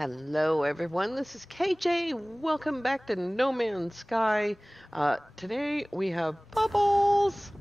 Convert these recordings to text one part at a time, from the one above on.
Hello, everyone. This is KJ. Welcome back to No Man's Sky. Uh, today we have bubbles.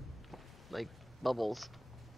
Like bubbles.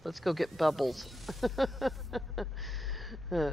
Let's go get bubbles. uh,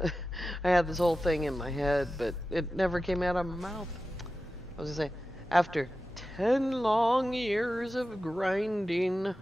I had this whole thing in my head, but it never came out of my mouth. I was gonna say, after 10 long years of grinding,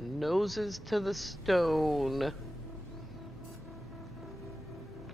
noses to the stone.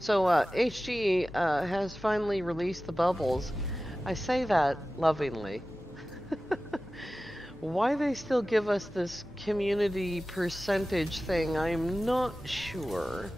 So uh, HG uh, has finally released the bubbles. I say that lovingly. Why they still give us this community percentage thing, I'm not sure.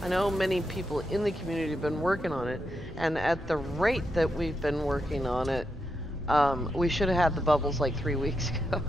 I know many people in the community have been working on it, and at the rate that we've been working on it, um, we should have had the bubbles like three weeks ago.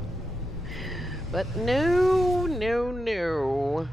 but no, no, no.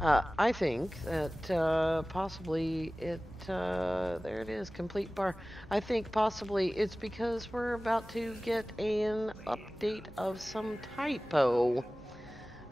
Uh, I think that uh, possibly it, uh, there it is, complete bar. I think possibly it's because we're about to get an update of some typo.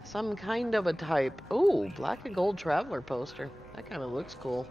Some kind of a type. Oh, black and gold traveler poster. That kind of looks cool.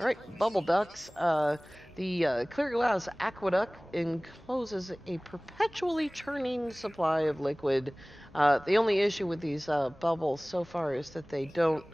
All right, bubble ducts. Uh, the uh, clear glass aqueduct encloses a perpetually churning supply of liquid. Uh, the only issue with these uh, bubbles so far is that they don't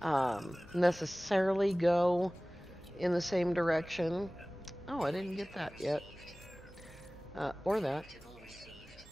um, necessarily go in the same direction. Oh, I didn't get that yet. Uh, or that.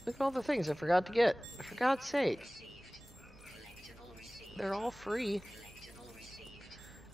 Look at all the things I forgot to get. For God's sake. They're all free.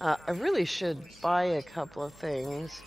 Uh, I really should buy a couple of things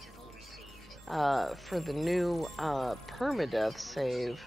uh, for the new uh, permadeath save.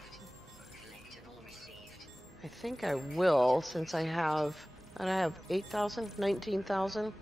I think I will since I have, I have 8,000, 19,000.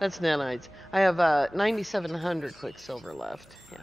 That's nanites. I have uh, 9,700 Quicksilver left. Yeah.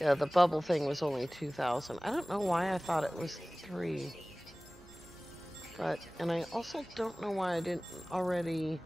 Yeah, the bubble thing was only 2,000. I don't know why I thought it was 3. But, and I also don't know why I didn't already,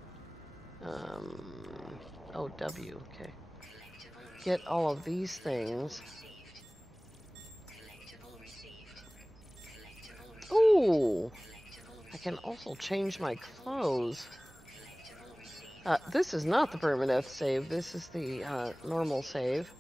um, oh, W, okay. Get all of these things. Ooh! I can also change my clothes. Uh, this is not the permanent save. This is the uh, normal save.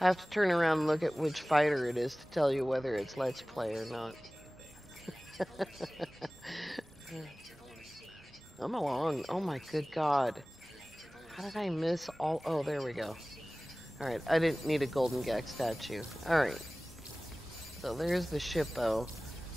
I have to turn around and look at which fighter it is to tell you whether it's Let's Play or not. I'm along. Oh my good god. How did I miss all... Oh, there we go. Alright, I didn't need a Golden Gek statue. Alright. So there's the shippo.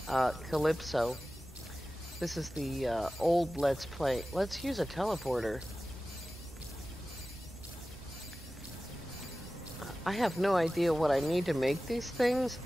Uh, Calypso. This is the uh, old Let's Play. Let's use a teleporter. I have no idea what I need to make these things,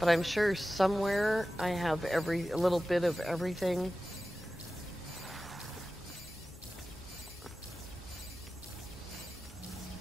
but I'm sure somewhere I have every a little bit of everything.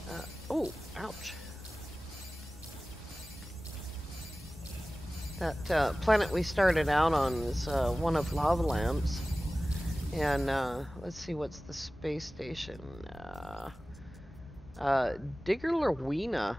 Uh, oh, ouch. That uh, planet we started out on is uh, one of lava lamps. And uh, let's see, what's the space station? Uh, uh, Digger Lawina.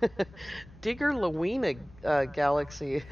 Digger Lawina uh, Galaxy.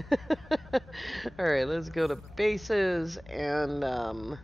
Alright, let's go to bases and um,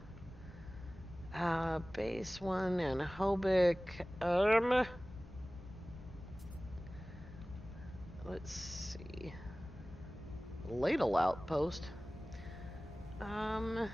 base one Anhoebec. Um, let's see. Ladle Outpost. Um,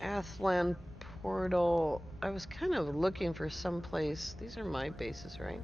Athlan portal. I was kind of looking for some place. These are my bases, right?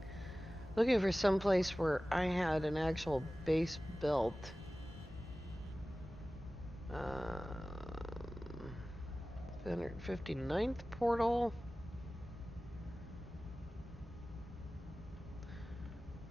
Looking for some place where I had an actual base built. Um, 159th portal.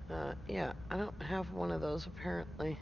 Uh, yeah, I don't have one of those apparently.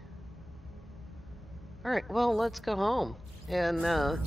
Alright, well, let's go home. And, uh,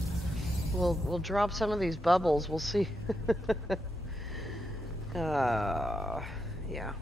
We'll we'll drop some of these bubbles. We'll see. uh, yeah.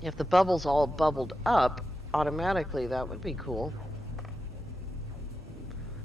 If the bubbles all bubbled up automatically, that would be cool.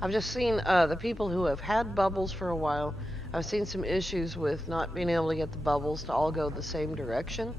I've just seen uh, the people who have had bubbles for a while. I've seen some issues with not being able to get the bubbles to all go the same direction.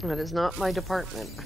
That is not my department.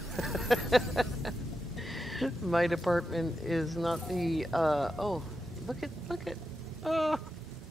My department is not the, uh, oh, look at, look at, oh,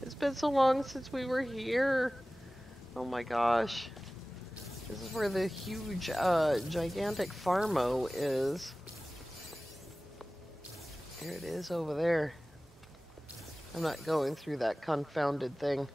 it's been so long since we were here. Oh my gosh. This is where the huge, uh, gigantic Farmo is. Here it is over there. I'm not going through that confounded thing.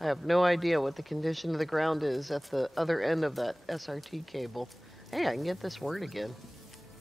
I have no idea what the condition of the ground is at the other end of that SRT cable. Hey, I can get this word again.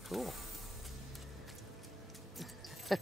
Cool.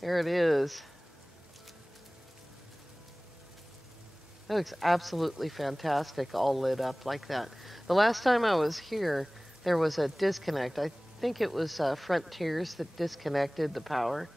there it is. That looks absolutely fantastic all lit up like that. The last time I was here, there was a disconnect. I think it was uh, Frontiers that disconnected the power.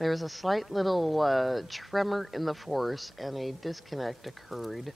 There was a slight little uh, tremor in the force and a disconnect occurred.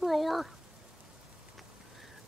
Roar.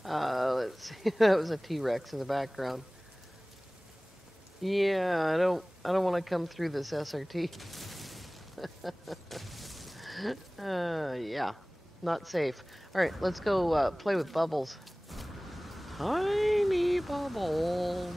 Uh, let's see. that was a T-Rex in the background. Yeah, I don't. I don't want to come through this SRT. uh, yeah, not safe. All right, let's go uh, play with bubbles. Tiny bubbles.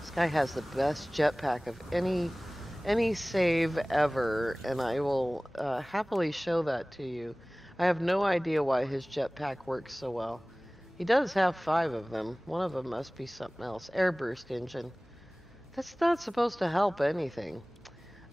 This guy has the best jetpack of any any save ever, and I will uh, happily show that to you. I have no idea why his jetpack works so well. He does have five of them. One of them must be something else. Airburst engine. That's not supposed to help anything.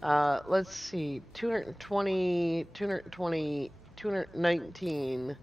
Uh, let's see. 220, 220, 219.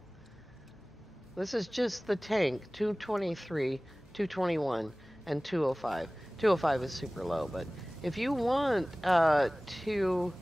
This is just the tank, 223, 221, and 205. 205 is super low, but if you want uh, to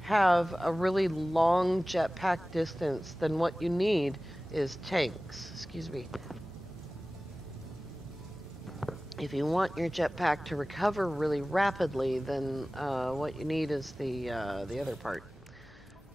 have a really long jetpack distance, then what you need is tanks. Excuse me. If you want your jetpack to recover really rapidly, then uh, what you need is the uh, the other part.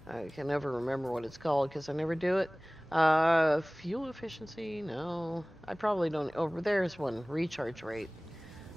I can never remember what it's called because I never do it. Uh, fuel efficiency? No. I probably don't. Over oh, there's one. Recharge rate.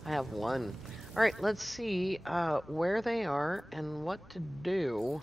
I have one. Alright, let's see uh, where they are and what to do.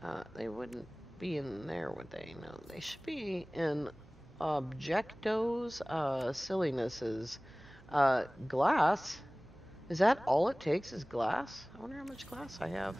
Uh, they wouldn't be in there, would they? No, they should be in objectos, uh, sillinesses. Uh, glass. Is that all it takes is glass? I wonder how much glass I have.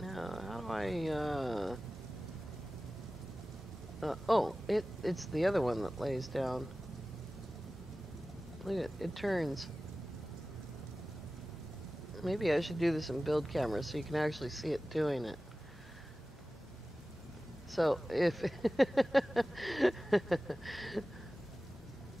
Now, how do I, uh... uh... oh, it it's the other one that lays down. Look at it turns. Maybe I should do this in build camera so you can actually see it doing it. So if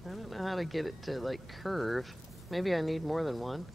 I don't know how to get it to like curve. Maybe I need more than one.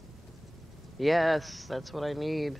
Yes, that's what I need.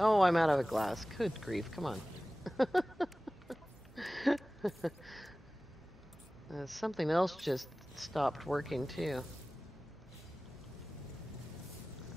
Oh, I'm out of a glass. Good grief, come on. uh, something else just stopped working too.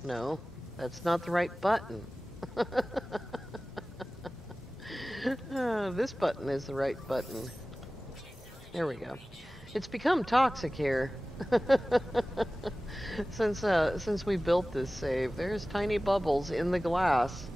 No, that's not the right button. uh, this button is the right button. There we go. It's become toxic here. since uh, since we built this save, there's tiny bubbles in the glass.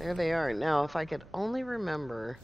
There they are. Now, if I could only remember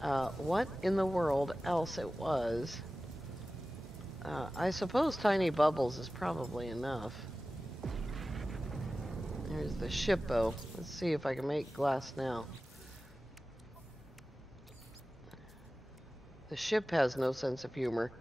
uh, what in the world else it was. Uh, I suppose tiny bubbles is probably enough. There's the shippo. Let's see if I can make glass now. The ship has no sense of humor.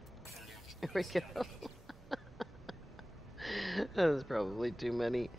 Here we go. that was probably too many.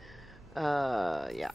Uh, yeah.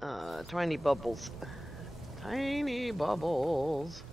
Uh, tiny bubbles. Tiny bubbles.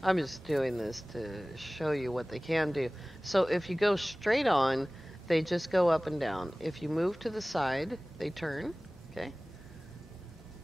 I'm just doing this to show you what they can do. So if you go straight on, they just go up and down. If you move to the side, they turn, okay?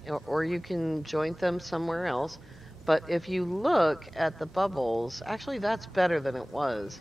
Or, or you can joint them somewhere else. But if you look at the bubbles, actually that's better than it was.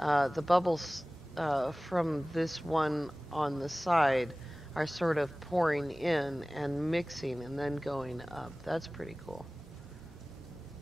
Uh, the bubbles uh, from this one on the side are sort of pouring in and mixing and then going up. That's pretty cool.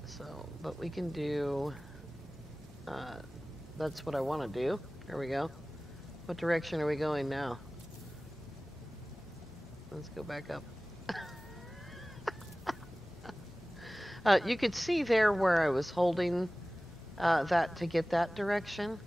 So, but we can do, uh, that's what I want to do. There we go. What direction are we going now? Let's go back up. uh, you could see there where I was holding uh, that to get that direction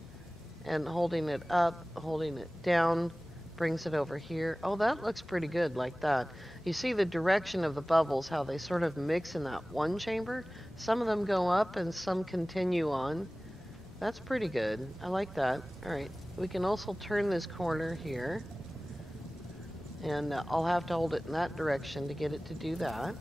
and holding it up, holding it down, brings it over here. Oh, that looks pretty good like that. You see the direction of the bubbles, how they sort of mix in that one chamber. Some of them go up and some continue on. That's pretty good. I like that. All right. We can also turn this corner here. And uh, I'll have to hold it in that direction to get it to do that.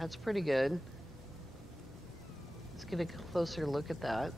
That's pretty good. Let's get a closer look at that.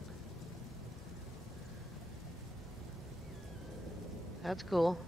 That's cool.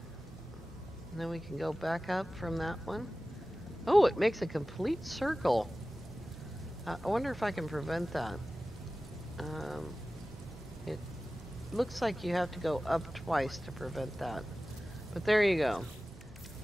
And then we can go back up from that one. Oh, it makes a complete circle. Uh, I wonder if I can prevent that. Um, it looks like you have to go up twice to prevent that. But there you go.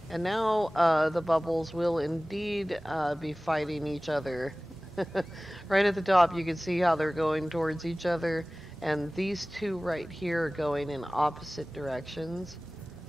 And now uh, the bubbles will indeed uh, be fighting each other. right at the top you can see how they're going towards each other. And these two right here are going in opposite directions.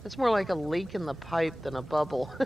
It's more like a leak in the pipe than a bubble.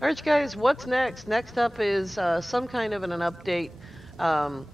Alright guys, what's next? Next up is uh, some kind of an, an update. Um,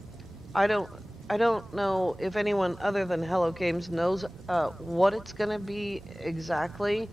I don't I don't know if anyone other than Hello Games knows uh, what it's going to be exactly.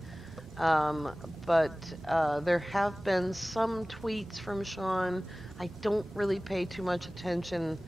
Um, but uh, there have been some tweets from Sean. I don't really pay too much attention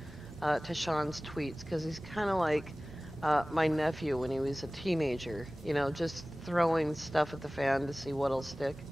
uh, to Sean's tweets because he's kind of like uh, my nephew when he was a teenager, you know, just throwing stuff at the fan to see what'll stick.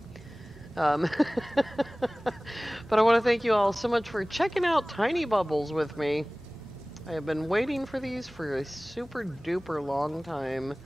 Um, but I want to thank you all so much for checking out Tiny Bubbles with me. I have been waiting for these for a super duper long time.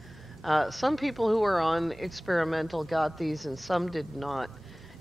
Uh, some people who were on experimental got these and some did not.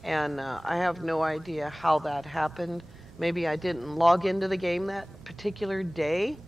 And uh, I have no idea how that happened. Maybe I didn't log into the game that particular day.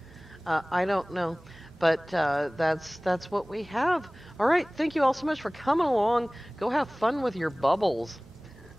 Uh, I don't know. But uh, that's that's what we have. All right, thank you all so much for coming along. Go have fun with your bubbles.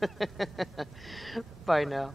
Bye now.